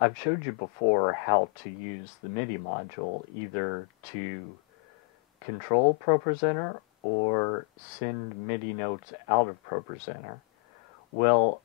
I've showed you before how to use the MIDI module either to control ProPresenter or send MIDI notes out of ProPresenter. Well,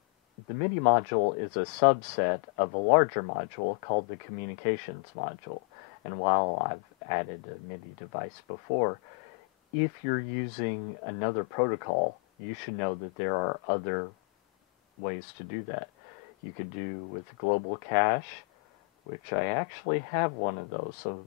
the MIDI module is a subset of a larger module called the communications module. And while I've added a MIDI device before, if you're using another protocol, you should know that there are other ways to do that. You could do with Global Caché, which I actually have one of those, so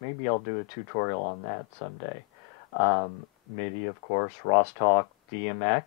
maybe I'll do a tutorial on that someday. Um, MIDI, of course, Rosstalk DMX,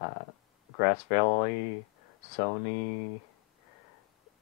uh, Grass Valley, Sony,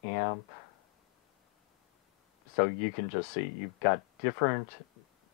AMP. So you can just see you've got different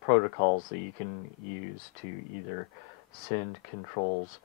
protocols that you can use to either send controls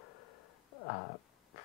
uh,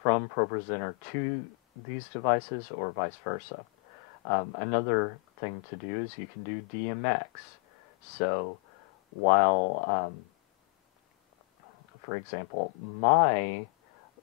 from ProPresenter to these devices or vice versa. Um, another thing to do is you can do DMX. So while, um, for example, my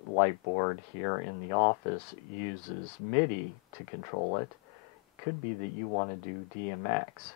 light board here in the office uses MIDI to control it, it could be that you want to do DMX.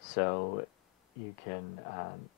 So you can um,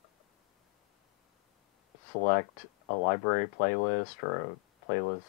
select a library playlist or a playlist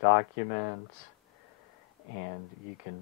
document and you can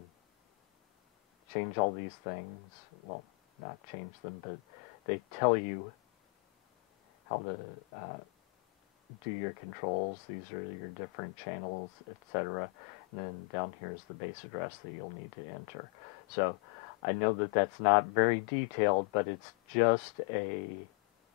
change all these things. Well not change them but they tell you how to uh, do your controls. These are your different channels etc and then down here is the base address that you'll need to enter. So I know that that's not very detailed but it's just a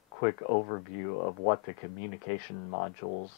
quick overview of what the communication modules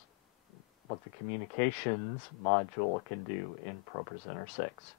what the communications module can do in ProPresenter 6.